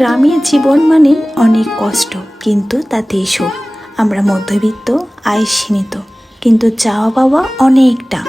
গ্রামের জীবন মানে অনেক কষ্ট, কিন্তু তাতেই সুখ। আমরা মধ্যবিত্ত আয় সীমিত কিন্তু চাওয়া পাওয়া অনেকটা।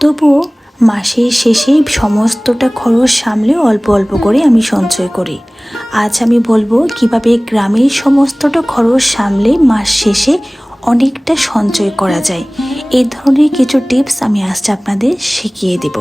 তবুও মাসের শেষে সমস্তটা খরচ সামলে অল্প অল্প করে আমি সঞ্চয় করি। আজ আমি বলব কীভাবে গ্রামের সমস্তটা খরচ সামলে মাস শেষে অনেকটা সঞ্চয় করা যায়। এই ধরনের কিছু টিপস আমি আজ আপনাদের শিখিয়ে দেব।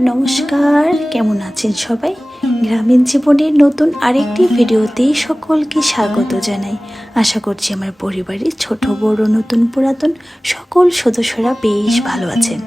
নমস্কার, কেমন আছেন সবাই? গ্রামীণ জীবনের নতুন আরেকটি ভিডিওতে সকলকে স্বাগত জানাই। আশা করছি আমার পরিবারের ছোট, বড়, নতুন, পুরাতন সকল সদস্যরা বেশ ভালো আছেন।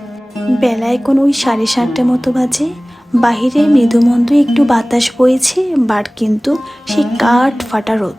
বেলা এখন ওই সাড়ে সাতটা মতো বাজে, বাহিরে মৃদুমন্দ একটু বাতাস বইছে, বাট কিন্তু সেই কাঠ ফাটা রোদ।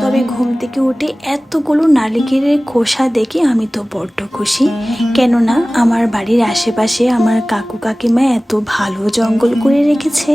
তবে ঘুম থেকে উঠে এতগুলো নারিকেলের খোসা দেখে আমি তো বড্ড খুশি। কেননা আমার বাড়ির আশেপাশে আমার কাকু কাকিমা এত ভালো জঙ্গল করে রেখেছে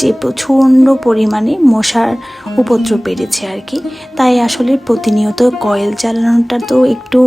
যে প্রচণ্ড পরিমাণে মশার উপদ্রব বেড়েছে আর কি। তাই আসলে প্রতিনিয়ত কয়েল চালানোটা তো একটু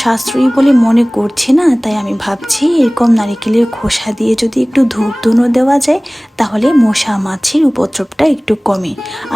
সাশ্রয়ী বলে মনে করছি না। তাই আমি ভাবছি এরকম নারিকেলের খোসা দিয়ে যদি একটু ধূপ ধুনো দেওয়া যায়, তাহলে মশা মাছির উপদ্রবটা একটু কমে।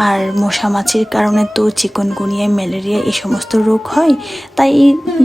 আর মশা মাছির কারণে তো চিকনগুনিয়া ম্যালেরিয়া এ সমস্ত রোগ হয়। তাই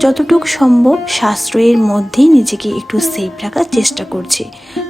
যতটুকু সম্ভব সাশ্রয়ের মধ্যেই নিজেকে একটু সেফ রাখার চেষ্টা করছি।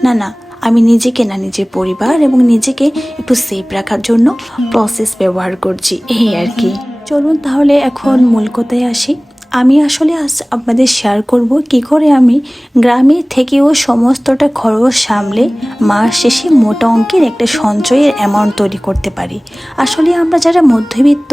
না না আমি নিজেকে না নিজের পরিবার এবং নিজেকে একটু সেফ রাখার জন্য প্রসেস ব্যবহার করছি, এই আর কি। চলুন তাহলে এখন মূল কথায় আসি। আমি আসলে আজ আপনাদের শেয়ার করব কি করে আমি গ্রামে থেকেও সমস্তটা খরচ সামলে মাস শেষে মোটা অঙ্কের একটা সঞ্চয়ের অ্যামাউন্ট তৈরি করতে পারি। আসলে আমরা যারা মধ্যবিত্ত,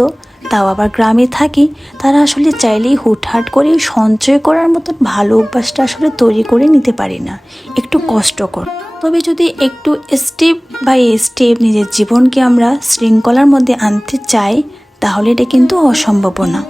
তাও আবার গ্রামে থাকি, তারা আসলে চাইলেই হুটহাট করে সঞ্চয় করার মতন ভালো অভ্যাসটা আসলে তৈরি করে নিতে পারি না। একটু কষ্টকর। তবে যদি একটু স্টেপ বাই স্টেপ নিজের জীবনকে আমরা শৃঙ্খলার মধ্যে আনতে চাই, তাহলে এটা কিন্তু অসম্ভব না।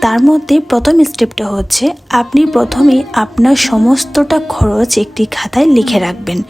তার মধ্যে প্রথম স্টেপটা হচ্ছে, আপনি প্রথমে আপনার সমস্তটা খরচ একটি খাতায় লিখে রাখবেন।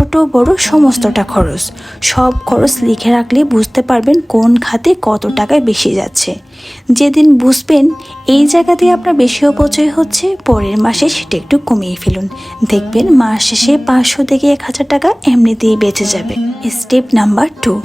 ছোট, বড় সমস্তটা খরচ। সব খরচ লিখে রাখলে বুঝতে পারবেন কোন খাতে কত টাকায় বেশি যাচ্ছে। যেদিন বুঝবেন এই জায়গাতে আপনার বেশি অপচয় হচ্ছে, পরের মাসে সেটা একটু কমিয়ে ফেলুন। দেখবেন মাস শেষে পাঁচশো থেকে এক হাজার টাকা এমনিতেই বেঁচে যাবে। Step number two.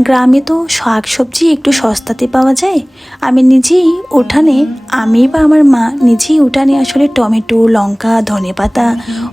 গ্রামে তো শাক সবজি একটু সস্তাতে পাওয়া যায়। আমি নিজেই উঠানে, আমি বা আমার মা নিজেই উঠানে আসলে টমেটো, লঙ্কা ধনেপাতা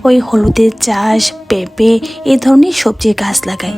ওই হলুদের চাষ, পেঁপে এ ধরনের সবজির গাছ লাগাই।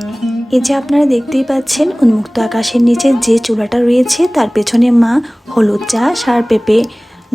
এই যে আপনারা দেখতেই পাচ্ছেন, উন্মুক্ত আকাশের নিচে যে চুলাটা রয়েছে, তার পেছনে মা হলুদ চাষ আর পেঁপে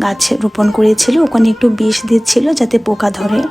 গাছ রোপণ করেছিল। ওখানে একটু বিষ দিচ্ছিল যাতে পোকা ধরে।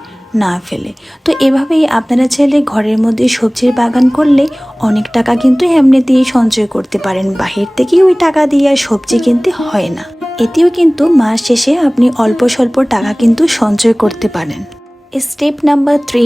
না ফেলে। তো এভাবেই আপনারা চাইলে ঘরের মধ্যে সবজির বাগান করলে অনেক টাকা কিন্তু এমনিতেই সঞ্চয় করতে পারেন। বাহির থেকেই ওই টাকা দিয়ে আর সবজি কিনতে হয় না। এতেও কিন্তু মাস শেষে আপনি অল্প স্বল্প টাকা কিন্তু সঞ্চয় করতে পারেন। স্টেপ নাম্বার থ্রি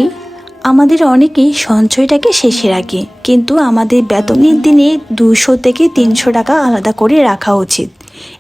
আমাদের অনেকেই সঞ্চয়টাকে শেষে রাখি, কিন্তু আমাদের বেতনের দিনে দুশো থেকে তিনশো টাকা আলাদা করে রাখা উচিত।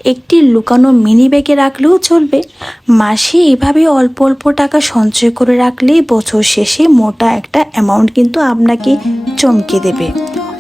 একটি লুকানো মিনি ব্যাগে রাখলেও চলবে। মাসে এভাবে অল্প অল্প টাকা সঞ্চয় করে রাখলে বছর শেষে মোটা একটা অ্যামাউন্ট কিন্তু আপনাকে চমকে দেবে।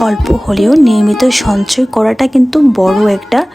অল্প হলেও নিয়মিত সঞ্চয় করাটা কিন্তু বড় একটা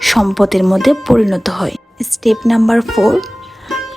সম্পদের মধ্যে পরিণত হয়। স্টেপ নাম্বার ফোর,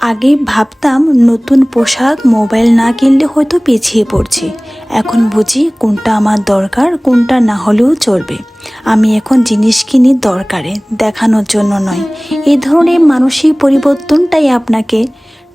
আগে ভাবতাম নতুন পোশাক, মোবাইল না কিনলে হয়তো পিছিয়ে পড়ছি। এখন বুঝি কোনটা আমার দরকার, কোনটা না হলেও চলবে। আমি এখন জিনিস কিনি দরকারে, দেখানোর জন্য নয়। এই ধরনের মানসিক পরিবর্তনটাই আপনাকে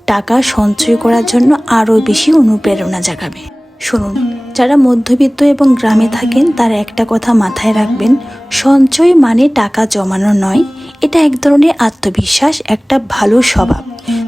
টাকা সঞ্চয় করার জন্য আরও বেশি অনুপ্রেরণা জাগাবে। শুনুন, যারা মধ্যবিত্ত এবং গ্রামে থাকেন, তারা একটা কথা মাথায় রাখবেন, সঞ্চয় মানে টাকা জমানো নয়। এটা এক ধরনের আত্মবিশ্বাস, একটা ভালো স্বভাব।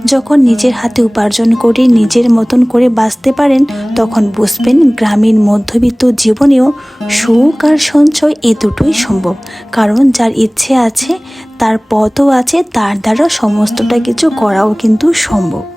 যখন নিজের হাতে উপার্জন করে, নিজের মতন করে বাঁচতে পারেন, তখন বুঝবেন গ্রামীণ মধ্যবিত্ত জীবনেও সুখ আর সঞ্চয় এ দুটোই সম্ভব। কারণ যার ইচ্ছে আছে, তার পথও আছে, তার দ্বারা সমস্তটা কিছু করাও কিন্তু সম্ভব।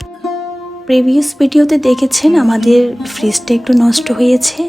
প্রিভিয়াস ভিডিওতে দেখেছেন আমাদের ফ্রিজটা একটু নষ্ট হয়েছে,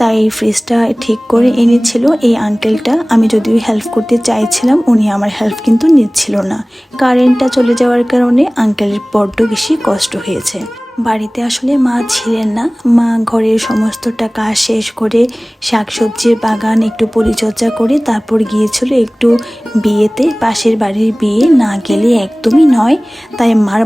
তাই ফ্রিজটা ঠিক করে এনেছিল এই আঙ্কেলটা আমি যদিও হেল্প করতে চাইছিলাম, উনি আমার হেল্প কিন্তু নিচ্ছিল না। কারেন্টটা চলে যাওয়ার কারণে আঙ্কেলের বড্ড বেশি কষ্ট হয়েছে। বাড়িতে আসলে মা ছিলেন না। মা ঘরের সমস্তটা কাজ শেষ করে শাকসবজির বাগান একটু পরিচর্যা করে তারপর গিয়েছিল একটু বিয়েতে। পাশের বাড়ির বিয়ে না গেলে একদমই নয়, তাই মার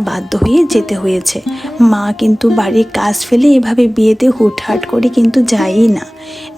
বাধ্য হয়ে যেতে হয়েছে। মা কিন্তু বাড়ির কাজ ফেলে এভাবে বিয়েতে হুটহাট করে কিন্তু যায়ই না না।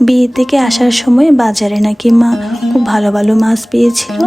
বিয়ে থেকে আসার সময় বাজারে নাকি মা খুব ভালো ভালো মাছ পেয়েছিল।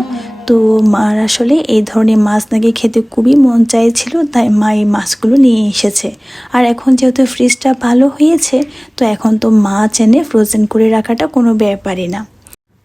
তো মার আসলে এই ধরনের মাছ নাকি খেতে খুবই মন চাইছিল, তাই মা এই মাছগুলো নিয়ে এসেছে। আর এখন যেহেতু ফ্রিজটা ভালো হয়েছে, তো এখন তো মাছ এনে ফ্রোজেন করে রাখাটা কোনো ব্যাপারই না।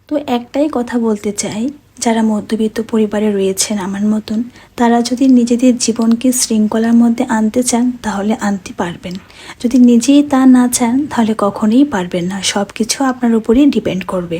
তো একটাই কথা বলতে চাই, যারা মধ্যবিত্ত পরিবারে রয়েছেন আমার মতন, তারা যদি নিজেদের জীবনকে শৃঙ্খলার মধ্যে আনতে চান, তাহলে আনতে পারবেন। যদি নিজেই তা না চান, তাহলে কখনোই পারবেন না সব কিছু আপনার উপরেই ডিপেন্ড করবে।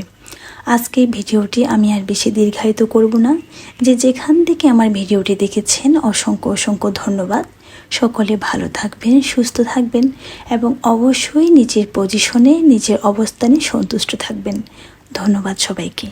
আজকে ভিডিওটি আমি আর বেশি দীর্ঘায়িত করব না। যে যেখান থেকে আমার ভিডিওটি দেখেছেন, অসংখ্য অসংখ্য ধন্যবাদ। সকলে ভালো থাকবেন, সুস্থ থাকবেন এবং অবশ্যই নিজের পজিশনে নিজের অবস্থানে সন্তুষ্ট থাকবেন। ধন্যবাদ সবাইকে।